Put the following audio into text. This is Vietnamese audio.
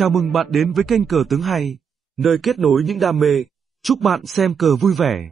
Chào mừng bạn đến với kênh Cờ Tướng Hay, nơi kết nối những đam mê. Chúc bạn xem cờ vui vẻ.